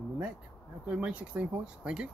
in the neck. That'll do me 16 points. Thank you.